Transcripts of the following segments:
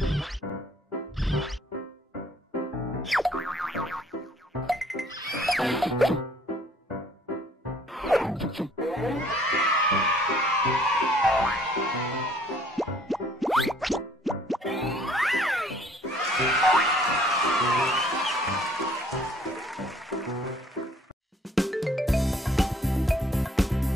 Hai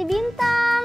rasi bintang.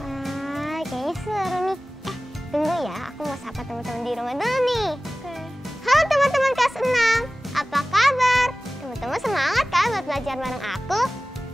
Wah, kayaknya seru nih. Eh, tunggu ya, aku mau sapa teman-teman di rumah dulu nih. Oke. Halo teman-teman kelas 6, apa kabar? Teman-teman semangat kan buat belajar bareng aku?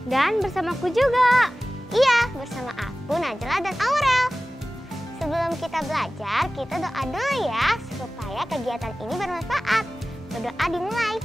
Dan bersamaku juga. Iya, bersama aku Najla dan Aurel. Sebelum kita belajar, kita doa dulu ya supaya kegiatan ini bermanfaat. Berdoa dimulai.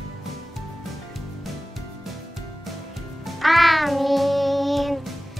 Amin.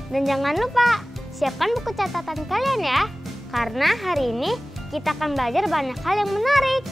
Dan jangan lupa siapkan buku catatan kalian ya. Karena hari ini kita akan belajar banyak hal yang menarik.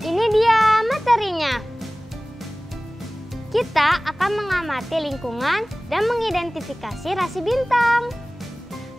Ini dia materinya. Kita akan mengamati lingkungan dan mengidentifikasi rasi bintang.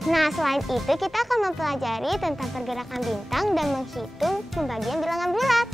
Nah, selain itu kita akan mempelajari tentang pergerakan bintang dan menghitung pembagian bilangan bulat.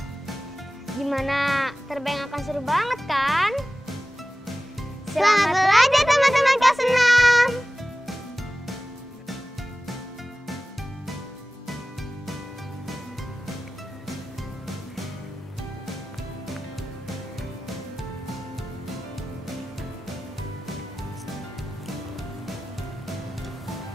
Gimana? Terbayang akan seru banget kan? Selamat belajar teman-teman kelas 6.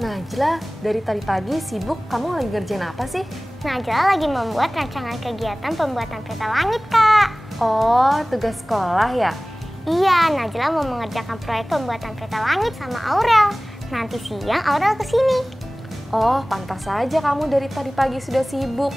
Najla, dari tadi pagi sibuk kamu lagi ngerjain apa sih? Najla lagi membuat rancangan kegiatan pembuatan peta langit, Kak. Oh, tugas sekolah ya? Iya, Najla mau mengerjakan proyek pembuatan peta langit sama Aurel. Nanti siang Aurel ke sini. Oh, pantas saja kamu dari tadi pagi sudah sibuk.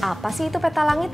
Apa sih itu peta langit?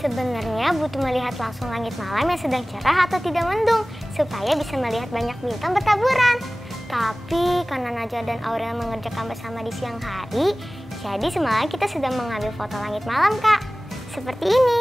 Sebenarnya butuh melihat langsung langit malam yang sedang cerah atau tidak mendung supaya bisa melihat banyak bintang bertaburan. Tapi karena Najwa dan Aurel mengerjakan bersama di siang hari, jadi semalam kita sedang mengambil foto langit malam, Kak. Seperti ini.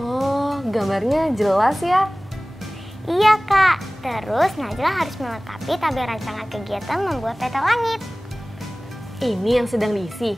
Oh, gambarnya jelas ya? Iya, Kak. Terus Najla harus melengkapi tabel rancangan kegiatan membuat peta langit. Ini yang sedang diisi.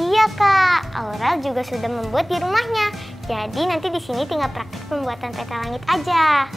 Iya, Kak. Aurel juga sudah membuat di rumahnya. Jadi nanti di sini tinggal praktek pembuatan peta langit aja.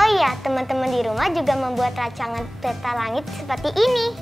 Oh iya, teman-teman di rumah juga membuat rancangan peta langit seperti ini.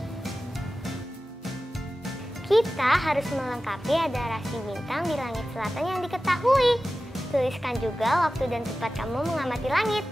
Kita harus melengkapi ada rasi bintang di langit selatan yang diketahui. Tuliskan juga waktu dan tempat kamu mengamati langit.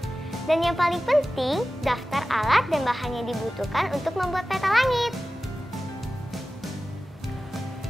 Dan yang paling penting, daftar alat dan bahan yang dibutuhkan untuk membuat peta langit.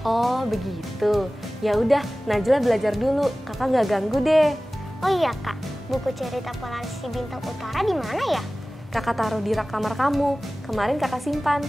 Oh, begitu. Ya udah, Najla belajar dulu. Kakak nggak ganggu deh. Oh iya kak, buku cerita Polasi Bintang Utara di mana ya? Kakak taruh di rak kamar kamu. Kemarin kakak simpan.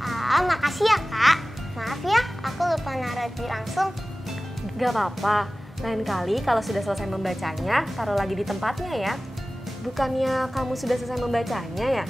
Ah, makasih ya kak. Maaf ya, aku lupa naruh di langsung. Gak apa-apa. Lain kali kalau sudah selesai membacanya, taruh lagi di tempatnya ya. Bukannya kamu sudah selesai membacanya ya?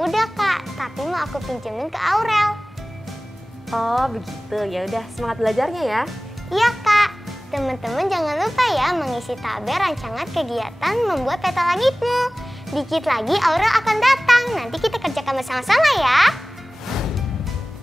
Udah kak, tapi mau aku pinjemin ke Aurel. Oh, begitu. Ya udah, semangat belajarnya ya. Iya kak, teman-teman jangan lupa ya mengisi tabel rancangan kegiatan membuat peta langitmu. Dikit lagi Aurel akan datang, nanti kita kerjakan bersama-sama ya.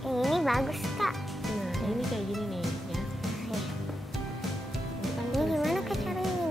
Ini bagus kak. Nah, ini kayak gini nih ya. Ini gimana kak caranya?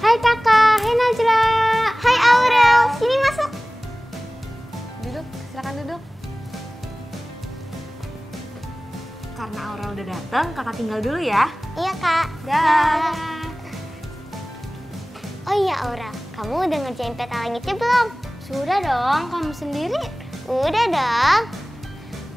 Hai kakak, hai Najla. Hai Aurel, datang, kakak tinggal dulu ya. Iya kak. Dah. Oh iya Aurel, kamu udah ngerjain peta langitnya belum? Sudah dong, kamu sendiri. Udah dong.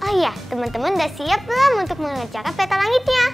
Oh iya, teman-teman udah siap belum untuk mengerjakan peta langitnya?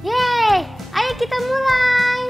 Yeay, ayo kita mulai.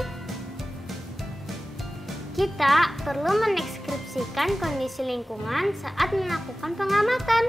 Kita perlu mendeskripsikan kondisi lingkungan saat melakukan pengamatan.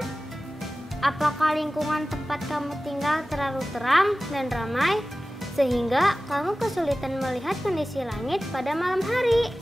Apakah lingkungan tempat kamu tinggal terlalu terang dan ramai sehingga kamu kesulitan melihat kondisi langit pada malam hari?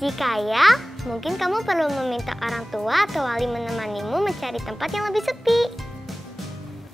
Jika ya, mungkin kamu perlu meminta orang tua atau wali menemanimu mencari tempat yang lebih sepi.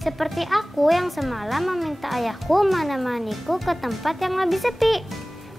Seperti aku yang semalam meminta ayahku menemaniku ke tempat yang lebih sepi.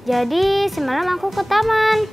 Jadi semalam aku ke taman.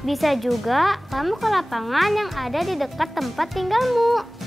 Bisa juga kamu ke lapangan yang ada di dekat tempat tinggalmu.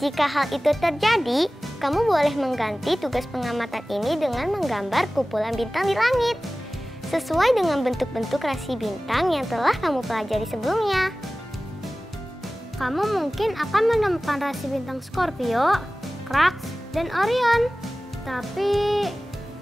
Jika hal itu terjadi, kamu boleh mengganti tugas pengamatan ini dengan menggambar kumpulan bintang di langit sesuai dengan bentuk-bentuk rasi bintang yang telah kamu pelajari sebelumnya. Kamu mungkin akan menemukan rasi bintang Scorpio, Crux, dan Orion. Tapi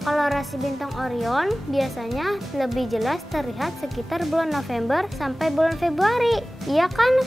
kalau rasi bintang Orion biasanya lebih jelas terlihat sekitar bulan November sampai bulan Februari. Iya kan?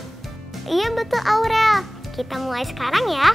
Iya betul Aurel. Kita mulai sekarang ya.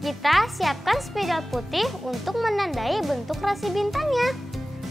Kita siapkan spidol putih untuk menandai bentuk rasi bintangnya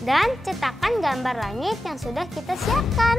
dan cetakan gambar langit yang sudah kita siapkan.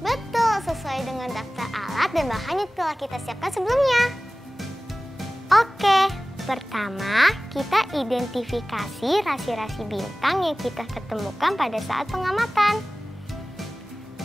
Betul, sesuai dengan daftar alat dan bahan yang telah kita siapkan sebelumnya. Oke, pertama kita identifikasi rasi-rasi bintang yang kita ketemukan pada saat pengamatan.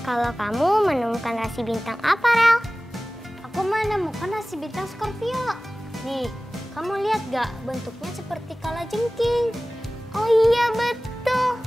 Kalau kamu menemukan rasi bintang apa, Rel? Aku menemukan rasi bintang Scorpio. Nih, kamu lihat gak bentuknya seperti kala jengking? Oh iya betul.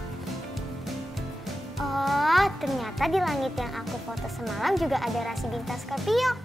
Oh, ternyata di langit yang aku foto semalam juga ada rasi bintang Scorpio.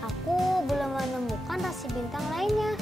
Aku belum menemukan rasi bintang lainnya.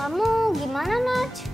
Kamu gimana, Naj?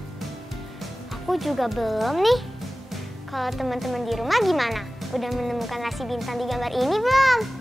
Aku juga belum nih. Kalau teman-teman di rumah gimana? Udah menemukan rasi bintang di gambar ini belum?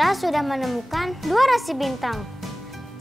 Kita sudah menemukan dua rasi bintang.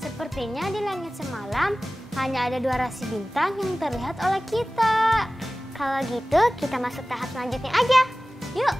Sepertinya di langit semalam hanya ada dua rasi bintang yang terlihat oleh kita. Kalau gitu kita masuk tahap selanjutnya aja. Yuk.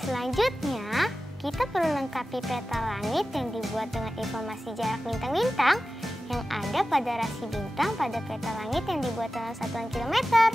Selanjutnya, kita perlu lengkapi peta langit yang dibuat dengan informasi jarak bintang-bintang yang ada pada rasi bintang pada peta langit yang dibuat dalam satuan kilometer.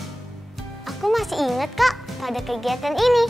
Aku masih ingat kok pada kegiatan ini.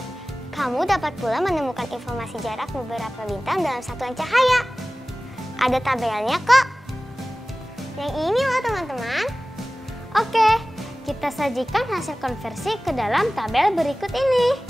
Kamu dapat pula menemukan informasi jarak beberapa bintang dalam satuan cahaya. Ada tabelnya kok. Yang ini loh teman-teman. Oke, kita sajikan hasil konversi ke dalam tabel berikut ini.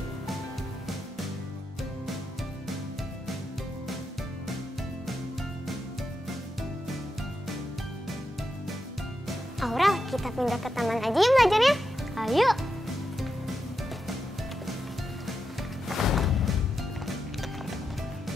Kita pindah ke taman aja ya belajarnya. Ayo.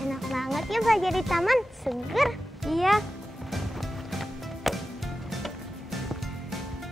Enak banget ya belajar di taman, seger. Iya,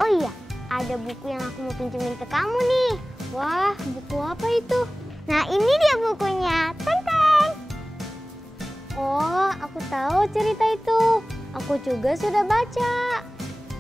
Oh iya, ada buku yang aku mau pinjemin ke kamu nih. wah buku apa itu? Nah ini dia bukunya, tenteng. Oh, aku tahu cerita itu. Aku juga sudah baca.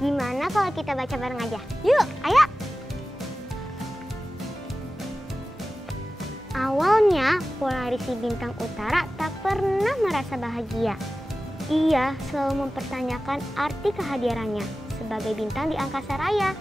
Gimana kalau kita baca bareng aja? Yuk, Ayo. Awalnya, Polarisi Bintang Utara tak pernah merasa bahagia. Ia selalu mempertanyakan arti kehadirannya sebagai bintang di angkasa raya.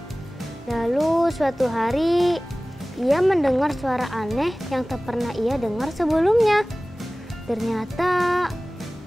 Lalu suatu hari ia mendengar suara aneh yang tak pernah ia dengar sebelumnya. Ternyata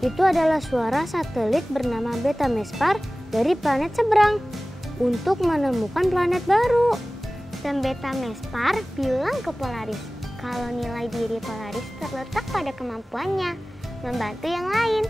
itu adalah suara satelit bernama Beta Mespar dari planet seberang untuk menemukan planet baru. Dan Beta Mespar bilang ke Polaris kalau nilai diri Polaris terletak pada kemampuannya membantu yang lain.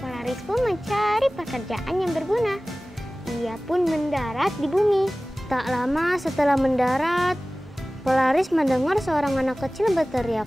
Polaris pun mencari pekerjaan yang berguna. Ia pun mendarat di bumi. Tak lama setelah mendarat, Polaris mendengar seorang anak kecil berteriak,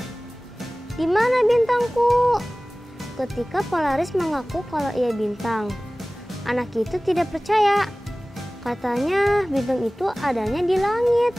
"Di mana bintangku?" Ketika Polaris mengaku kalau ia bintang, anak itu tidak percaya. Katanya bintang itu adanya di langit.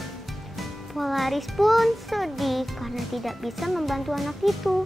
Polaris pun sedih karena tidak bisa membantu anak itu.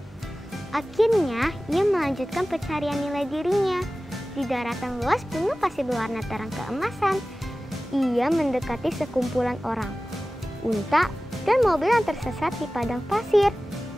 Akhirnya, ia melanjutkan pencarian nilai dirinya. Di daratan luas penuh pasir berwarna terang keemasan. Ia mendekati sekumpulan orang, unta, dan mobil yang tersesat di padang pasir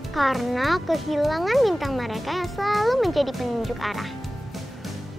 karena kehilangan bintang mereka yang selalu menjadi penunjuk arah.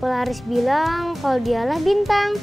Polaris bilang kalau dialah bintang,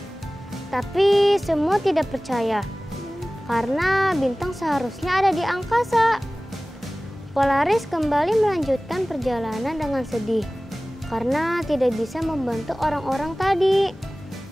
tapi semua tidak percaya karena bintang seharusnya ada di angkasa. Polaris kembali melanjutkan perjalanan dengan sedih karena tidak bisa membantu orang-orang tadi.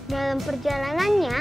Dalam perjalanannya,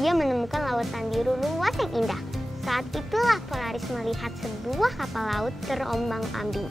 ia menemukan lautan biru luas yang indah. Saat itulah Polaris melihat sebuah kapal laut terombang-ambing.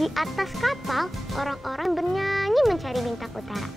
Di atas kapal, orang-orang bernyanyi mencari bintang utara.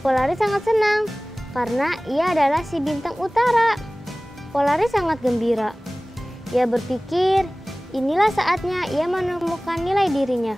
Polaris sangat senang karena ia adalah si bintang utara. Polaris sangat gembira. Ia berpikir, inilah saatnya ia menemukan nilai dirinya.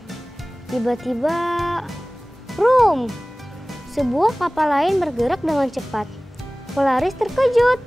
Tiba-tiba, rum, sebuah kapal lain bergerak dengan cepat. Polaris terkejut.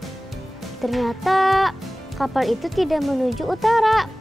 Ternyata kapal itu tidak menuju utara,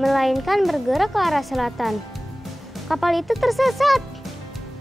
melainkan bergerak ke arah selatan. Kapal itu tersesat.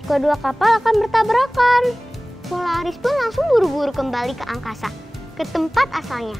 Kedua kapal akan bertabrakan. Polaris pun langsung buru-buru kembali ke angkasa ke tempat asalnya.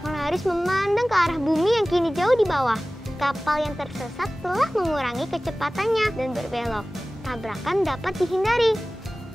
Polaris memandang ke arah bumi yang kini jauh di bawah. Kapal yang tersesat telah mengurangi kecepatannya dan berbelok. Tabrakan dapat dihindari.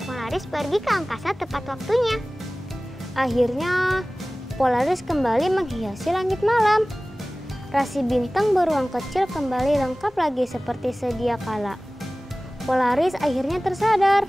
Polaris pergi ke angkasa tepat waktunya. Akhirnya, Polaris kembali menghiasi langit malam. Rasi bintang beruang kecil kembali lengkap lagi seperti sedia kala. Polaris akhirnya tersadar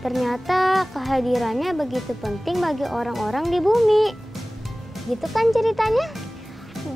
Ternyata kehadirannya begitu penting bagi orang-orang di bumi. Gitu kan ceritanya?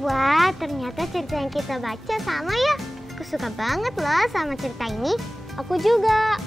Wah, ternyata cerita yang kita baca sama ya. Aku suka banget loh sama cerita ini. Aku juga.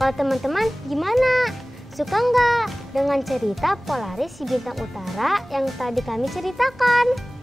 Kalau teman-teman gimana? Suka nggak dengan cerita Polaris si bintang utara yang tadi kami ceritakan?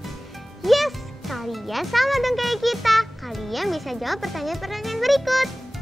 Kalian sama dong kayak kita. Kalian bisa jawab pertanyaan-pertanyaan berikut.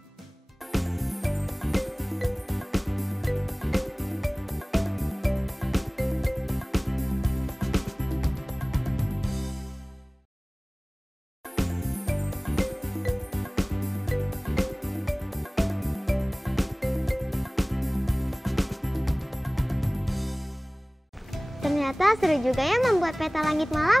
Juga ya membuat peta langit malam.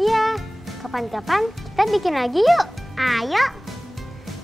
Iya, kapan-kapan kita bikin lagi yuk. Ayo.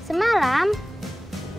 Semalam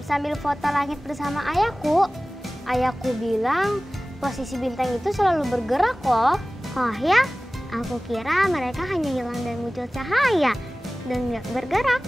sambil foto langit bersama ayahku, ayahku bilang posisi bintang itu selalu bergerak loh. Oh ya, aku kira mereka hanya hilang dan muncul cahaya dan nggak bergerak.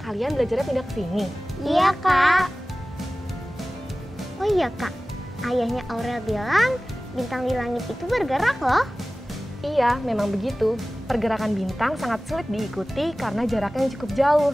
Kalian belajarnya pindah ke sini? Iya, Kak. Oh iya, Kak. Ayahnya Aurel bilang bintang di langit itu bergerak loh. Iya, memang begitu. Pergerakan bintang sangat sulit diikuti karena jaraknya yang cukup jauh.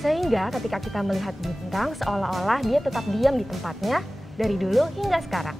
Sehingga ketika kita melihat bintang seolah-olah dia tetap diam di tempatnya dari dulu hingga sekarang.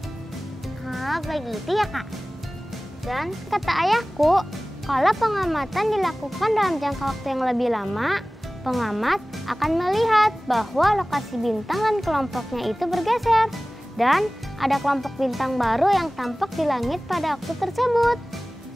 Oh, begitu ya, Kak. Dan kata ayahku, kalau pengamatan dilakukan dalam jangka waktu yang lebih lama, pengamat akan melihat bahwa lokasi bintang dan kelompoknya itu bergeser dan ada kelompok bintang baru yang tampak di langit pada waktu tersebut.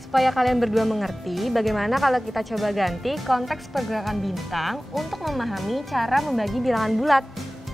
Supaya kalian berdua mengerti bagaimana kalau kita coba ganti konteks pergerakan bintang untuk memahami cara membagi bilangan bulat.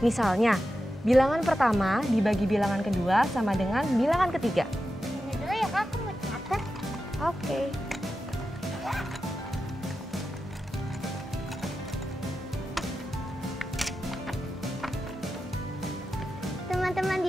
Misalnya, bilangan pertama dibagi bilangan kedua sama dengan bilangan ketiga. Ini dulu ya, Kak. Aku mau catat. Oke. Teman-teman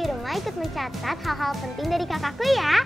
di rumah ikut mencatat hal-hal penting dari kakakku ya.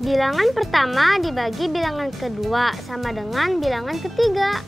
Bilangan pertama dibagi bilangan kedua sama dengan bilangan ketiga.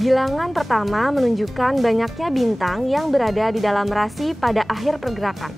Bilangan pertama menunjukkan banyaknya bintang yang berada di dalam rasi pada akhir pergerakan.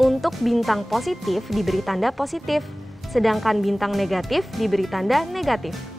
Untuk bintang positif diberi tanda positif, sedangkan bintang negatif diberi tanda negatif.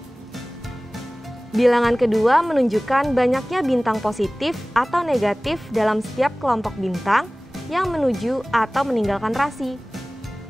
Bilangan kedua menunjukkan banyaknya bintang positif atau negatif dalam setiap kelompok bintang yang menuju atau meninggalkan rasi.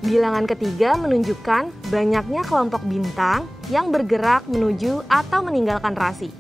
Bilangan ketiga menunjukkan banyaknya kelompok bintang yang bergerak menuju atau meninggalkan rasi.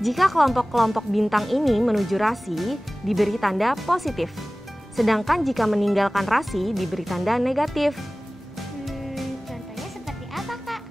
Jika kelompok-kelompok bintang ini menuju rasi, diberi tanda positif. Sedangkan jika meninggalkan rasi, diberi tanda negatif. Hmm, contohnya seperti apa, Kak?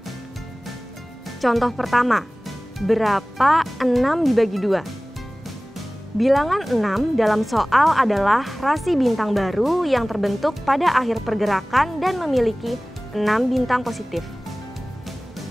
Contoh pertama, berapa 6 dibagi 2? Bilangan 6 dalam soal adalah rasi bintang baru yang terbentuk pada akhir pergerakan dan memiliki 6 bintang positif.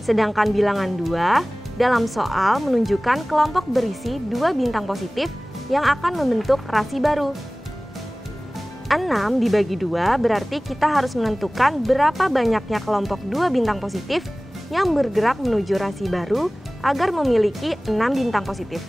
Sedangkan bilangan 2 dalam soal menunjukkan kelompok berisi dua bintang positif yang akan membentuk rasi baru. 6 dibagi 2 berarti kita harus menentukan berapa banyaknya kelompok dua bintang positif yang bergerak menuju rasi baru agar memiliki 6 bintang positif.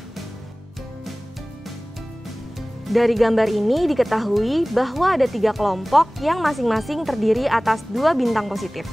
Dari gambar ini diketahui bahwa ada tiga kelompok yang masing-masing terdiri atas dua bintang positif.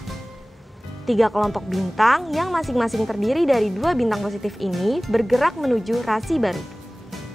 Tiga kelompok bintang yang masing-masing terdiri dari dua bintang positif ini bergerak menuju rasi baru.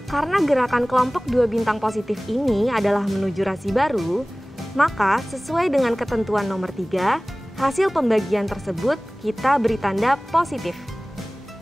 Karena gerakan kelompok dua bintang positif ini adalah menuju rasi baru, maka sesuai dengan ketentuan nomor tiga, hasil pembagian tersebut kita beri tanda positif.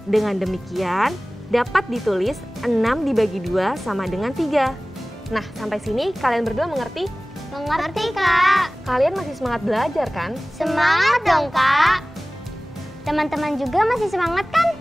Dengan demikian, dapat ditulis 6 dibagi 2 sama dengan 3. Nah, sampai sini kalian berdua mengerti? Mengerti, Kak. Kalian masih semangat belajar kan? Semangat dong, Kak. Teman-teman juga masih semangat kan?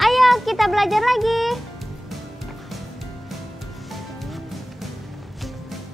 Ayo kita belajar lagi.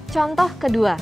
Contoh kedua,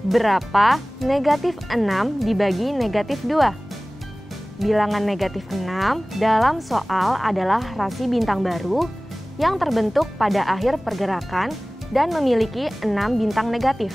berapa negatif 6 dibagi negatif 2? Bilangan negatif 6 dalam soal adalah rasi bintang baru yang terbentuk pada akhir pergerakan dan memiliki 6 bintang negatif.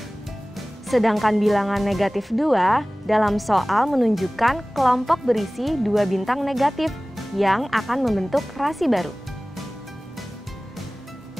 Sedangkan bilangan negatif 2 dalam soal menunjukkan kelompok berisi dua bintang negatif yang akan membentuk rasi baru.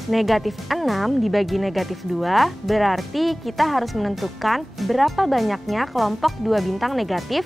Negatif 6 dibagi negatif 2 berarti kita harus menentukan berapa banyaknya kelompok dua bintang negatif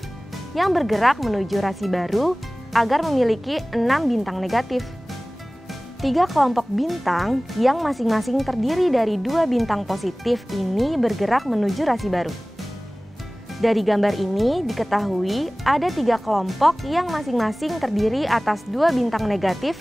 yang bergerak menuju rasi baru agar memiliki 6 bintang negatif. Tiga kelompok bintang yang masing-masing terdiri dari dua bintang positif ini bergerak menuju rasi baru. Dari gambar ini diketahui ada tiga kelompok yang masing-masing terdiri atas dua bintang negatif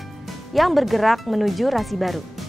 yang bergerak menuju rasi baru.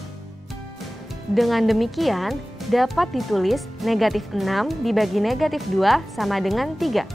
Dengan demikian, dapat ditulis negatif 6 dibagi negatif 2 sama dengan 3.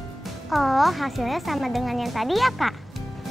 Oh, hasilnya sama dengan yang tadi ya, Kak?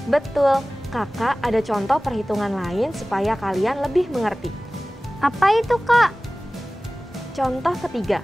Betul, kakak ada contoh perhitungan lain supaya kalian lebih mengerti. Apa itu, Kak? Contoh ketiga,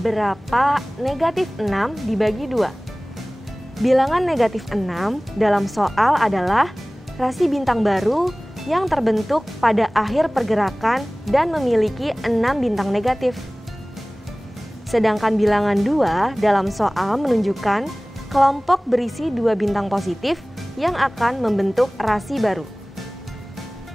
berapa negatif 6 dibagi 2? Bilangan negatif 6 dalam soal adalah rasi bintang baru yang terbentuk pada akhir pergerakan dan memiliki 6 bintang negatif. Sedangkan bilangan 2 dalam soal menunjukkan kelompok berisi dua bintang positif yang akan membentuk rasi baru.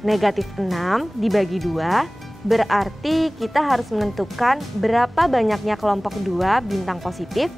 Negatif 6 dibagi 2 berarti kita harus menentukan berapa banyaknya kelompok dua bintang positif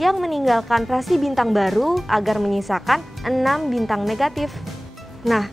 yang meninggalkan rasi bintang baru agar menyisakan 6 bintang negatif. Nah,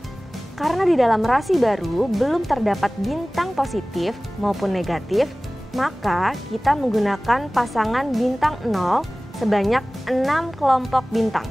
karena di dalam rasi baru belum terdapat bintang positif maupun negatif, maka kita menggunakan pasangan bintang 0 sebanyak 6 kelompok bintang.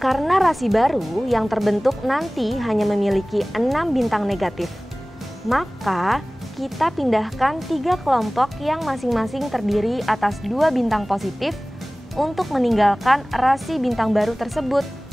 Karena rasi baru yang terbentuk nanti hanya memiliki 6 bintang negatif, maka kita pindahkan tiga kelompok yang masing-masing terdiri atas dua bintang positif untuk meninggalkan rasi bintang baru tersebut.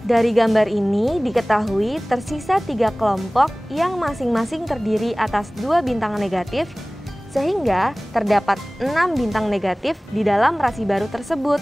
Dari gambar ini diketahui tersisa tiga kelompok yang masing-masing terdiri atas dua bintang negatif sehingga terdapat enam bintang negatif di dalam rasi baru tersebut.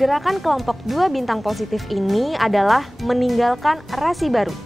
Gerakan kelompok dua bintang positif ini adalah meninggalkan rasi baru.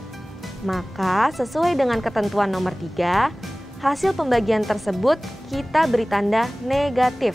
Maka sesuai dengan ketentuan nomor 3, hasil pembagian tersebut kita beri tanda negatif.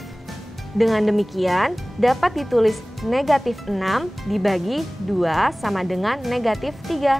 Dengan demikian, dapat ditulis negatif 6 dibagi 2 sama dengan negatif 3.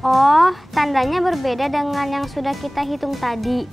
Oh, tandanya berbeda dengan yang sudah kita hitung tadi.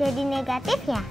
Jadi negatif ya?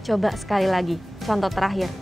Coba sekali lagi, contoh terakhir.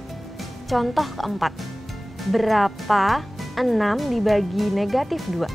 Contoh keempat, berapa 6 dibagi negatif 2?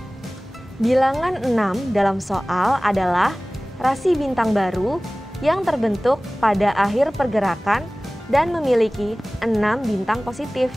Bilangan 6 dalam soal adalah rasi bintang baru yang terbentuk pada akhir pergerakan dan memiliki 6 bintang positif.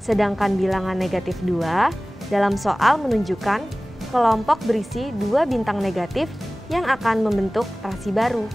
Sedangkan bilangan negatif 2 dalam soal menunjukkan kelompok berisi dua bintang negatif yang akan membentuk rasi baru.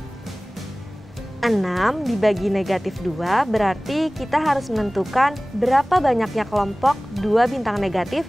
6 dibagi negatif 2 berarti kita harus menentukan berapa banyaknya kelompok dua bintang negatif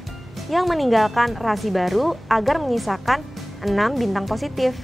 yang meninggalkan rasi baru agar menyisakan 6 bintang positif.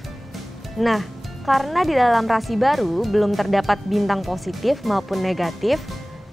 Nah, karena di dalam rasi baru belum terdapat bintang positif maupun negatif,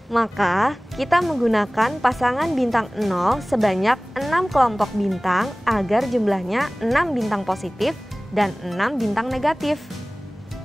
maka kita menggunakan pasangan bintang 0 sebanyak 6 kelompok bintang agar jumlahnya 6 bintang positif dan 6 bintang negatif.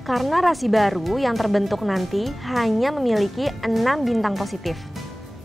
Karena rasi baru yang terbentuk nanti hanya memiliki 6 bintang positif.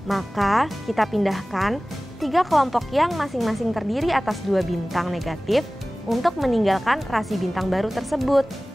Maka kita pindahkan tiga kelompok yang masing-masing terdiri atas dua bintang negatif untuk meninggalkan rasi bintang baru tersebut.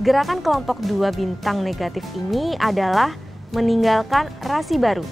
Gerakan kelompok dua bintang negatif ini adalah meninggalkan rasi baru.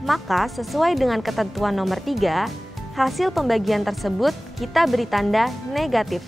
Maka sesuai dengan ketentuan nomor 3, hasil pembagian tersebut kita beri tanda negatif.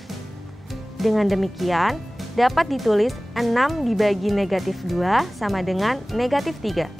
Dengan demikian, dapat ditulis 6 dibagi negatif 2 sama dengan negatif 3.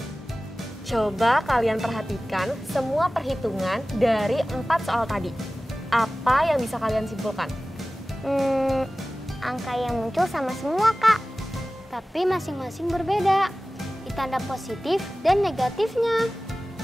Coba kalian perhatikan semua perhitungan dari empat soal tadi. Apa yang bisa kalian simpulkan? Hmm, angka yang muncul sama semua, Kak. Tapi masing-masing berbeda. Tanda positif dan negatifnya.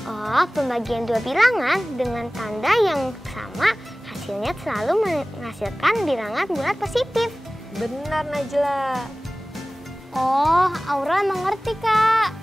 Oh, pembagian dua bilangan dengan tanda yang sama hasilnya selalu menghasilkan bilangan bulat positif. Benar Najla. Oh, Aura mengerti kak.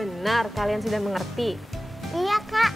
Benar, kalian sudah mengerti. Iya kak.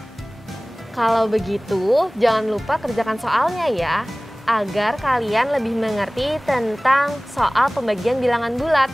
Kalau begitu, jangan lupa kerjakan soalnya ya, agar kalian lebih mengerti tentang soal pembagian bilangan bulat.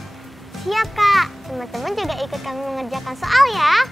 Siap kak, teman-teman juga ikut kami mengerjakan soal ya.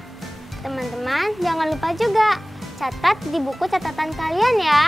Teman-teman, jangan lupa juga catat di buku catatan kalian ya.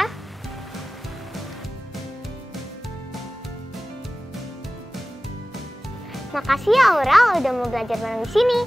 Makasih ya Aura udah mau belajar bareng di sini.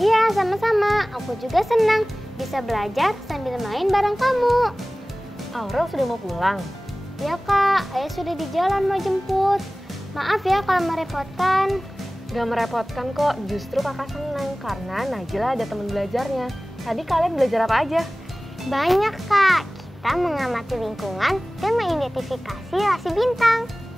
Iya, sama-sama. Aku juga senang bisa belajar sambil main bareng kamu. Aura sudah mau pulang? Ya kak, ayah sudah di jalan mau jemput. Maaf ya kalau merepotkan. Gak merepotkan kok, justru kakak senang karena Najla ada teman belajarnya. Tadi kalian belajar apa aja? Banyak kak, kita mengamati lingkungan dan mengidentifikasi rasi bintang.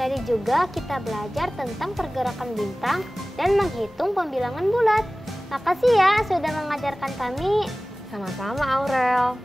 Tadi juga kita belajar tentang pergerakan bintang dan menghitung pembilangan bulat. Makasih ya sudah mengajarkan kami. Sama-sama Aurel.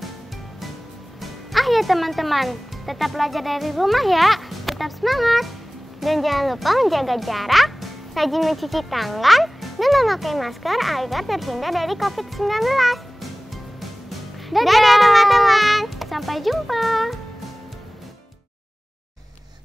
Ah ya teman-teman, tetap belajar dari rumah ya. Tetap semangat. Dan jangan lupa menjaga jarak, rajin mencuci tangan, dan memakai masker agar terhindar dari COVID-19. Dadah, Dadah teman-teman. Sampai jumpa.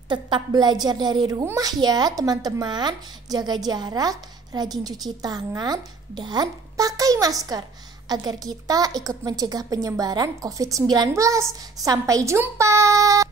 Tetap belajar dari rumah ya teman-teman. Jaga jarak, rajin cuci tangan, dan pakai masker agar kita ikut mencegah penyebaran COVID-19. Sampai jumpa.